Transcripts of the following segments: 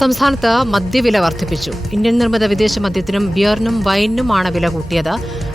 സംസ്ഥാനത്ത് മദ്യവില വർദ്ധിപ്പിച്ചു. ഇന്ത്യൻ നിർമ്മിത വിദേശ മദ്യത്തിനും ബിയറിനും വൈനിനുമാണ് വില കൂട്ടിയത്.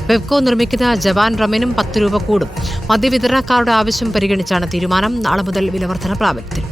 വെബ്കോ നിർമ്മിക്കുന്ന ജവാൻ റമ്മിനും പത്ത് രൂപ കൂടും. മദ്യവിതരണക്കാരുടെ ആവശ്യം പരിഗണിച്ചാണ് തീരുമാനം. നാളെ മുതൽ വില വർധന പ്രാബല്യത്തിൽ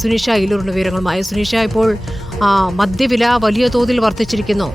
സുനിഷ ഇല്ലൂറിന്റെ വിവരങ്ങളുമായി. സുനിഷ ഇപ്പോൾ മദ്യവില വലിയ തോതിൽ വർദ്ധിച്ചിരിക്കുന്നു.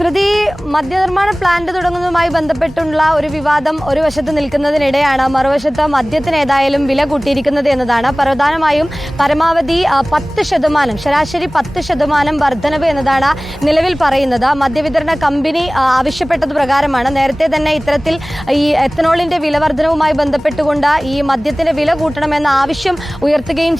സ്മൃതി മദ്യനിർമ്മാണ പ്ലാന്റ് തുടങ്ങുന്നതുമായി ബന്ധപ്പെട്ടുള്ള ഒരു വിവാദം ഒരു വശത്ത് നിൽക്കുന്നതിനിടെയാണ് മറുവശത്ത് മദ്യത്തിന് ഏതായാലും വില കൂട്ടിയിരിക്കുന്നത് എന്നതാണ്. പ്രധാനമായും പരമാവധി പത്ത് ശതമാനം ശരാശരി പത്ത് ശതമാനം വർധനവ് എന്നതാണ് നിലവിൽ പറയുന്നത്. മദ്യവിതരണ കമ്പനി ആവശ്യപ്പെട്ടത് പ്രകാരമാണ്. നേരത്തെ തന്നെ ഇത്തരത്തിൽ ഈ എത്തനോളിന്റെ വില വർധനവുമായി ബന്ധപ്പെട്ടുകൊണ്ട് ഈ മദ്യത്തിന്റെ വില കൂട്ടണമെന്ന ആവശ്യം ഉയർത്തുകയും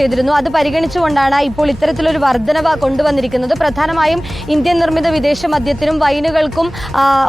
ചെയ്തിരുന്നു. അത് പരിഗണിച്ചുകൊണ്ടാണ് ഇപ്പോൾ ഇത്തരത്തിലൊരു വർധനവ് കൊണ്ടുവന്നിരിക്കുന്നത്. പ്രധാനമായും ഇന്ത്യൻ നിർമ്മിത വിദേശ മദ്യത്തിനും വൈനുകൾക്കും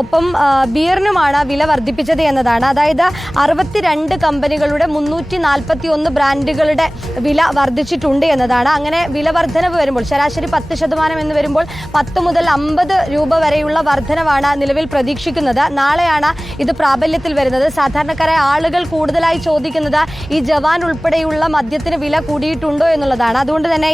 ഒപ്പം ബിയറിനുമാണ് വില വർദ്ധിപ്പിച്ചത് എന്നതാണ്. അതായത് അറുപത്തിരണ്ട് കമ്പനികളുടെ മുന്നൂറ്റി നാൽപ്പത്തി ഒന്ന് ബ്രാൻഡുകളുടെ വില വർദ്ധിച്ചിട്ടുണ്ട് എന്നതാണ്. അങ്ങനെ വില വർധനവ് വരുമ്പോൾ ശരാശരി പത്ത് ശതമാനം എന്ന് വരുമ്പോൾ പത്ത് മുതൽ അമ്പത് രൂപ വരെയുള്ള വർധനവാണ് നിലവിൽ പ്രതീക്ഷിക്കുന്നത്. നാളെയാണ് ഇത് പ്രാബല്യത്തിൽ വരുന്നത്. സാധാരണക്കാരായ ആളുകൾ കൂടുതലായി ചോദിക്കുന്നത് ഈ ജവാൻ ഉൾപ്പെടെയുള്ള മദ്യത്തിന് വില കൂടിയിട്ടുണ്ടോ എന്നുള്ളതാണ്. അതുകൊണ്ട് തന്നെ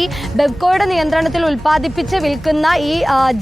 ഈ ബെബ്കോയുടെ നിയന്ത്രണത്തിൽ ഉൽപ്പാദിപ്പിച്ച് വിൽക്കുന്ന ഈ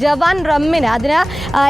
ജവാൻ റമ്മിന് അതിന്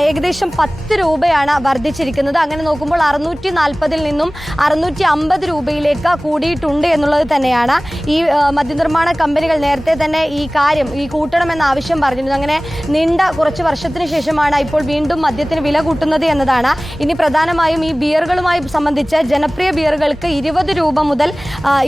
ഏകദേശം പത്ത് രൂപയാണ് വർദ്ധിച്ചിരിക്കുന്നത്. അങ്ങനെ നോക്കുമ്പോൾ അറുന്നൂറ്റി നാൽപ്പതിൽ നിന്നും അറുന്നൂറ്റി അമ്പത് രൂപയിലേക്ക് കൂടിയിട്ടുണ്ട് എന്നുള്ളത് തന്നെയാണ്. ഈ മദ്യനിർമ്മാണ കമ്പനികൾ നേരത്തെ തന്നെ ഈ കാര്യം ഈ കൂട്ടണമെന്ന ആവശ്യം പറഞ്ഞിരുന്നു. അങ്ങനെ നീണ്ട കുറച്ച് വർഷത്തിന് ശേഷമാണ് ഇപ്പോൾ വീണ്ടും മദ്യത്തിന് വില കൂട്ടുന്നത് എന്നതാണ്. ഇനി പ്രധാനമായും ഈ ബിയറുകളുമായി സംബന്ധിച്ച് ജനപ്രിയ ബിയറുകൾക്ക് ഇരുപത് രൂപ മുതൽ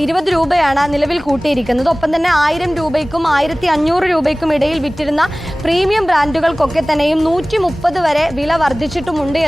ഇരുപത് രൂപയാണ് നിലവിൽ കൂട്ടിയിരിക്കുന്നത്. ഒപ്പം തന്നെ ആയിരം രൂപയ്ക്കും ആയിരത്തി അഞ്ഞൂറ് രൂപയ്ക്കും ഇടയിൽ വിറ്റിരുന്ന പ്രീമിയം ബ്രാൻഡുകൾക്കൊക്കെ തന്നെയും നൂറ്റി മുപ്പത് വരെ വില വർദ്ധിച്ചിട്ടുമുണ്ട്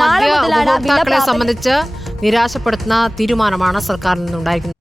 നാളെ മുതലാണ് വില സംബന്ധിച്ച് നിരാശപ്പെടുത്തുന്ന തീരുമാനമാണ് സർക്കാരിൽ നിന്നുണ്ടായിരിക്കുന്നത്.